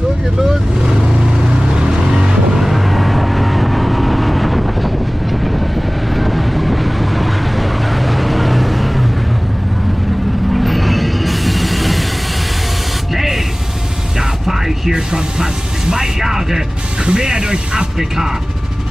So geht los. Hey, da fahre ich hier schon fast zwei Jahre quer durch Afrika.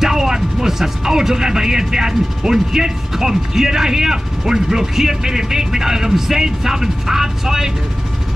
Dauernd muss das Auto repariert werden und jetzt kommt ihr daher und blockiert mir den Weg mit eurem seltsamen Fahrzeug.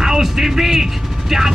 Aus dem Weg! Der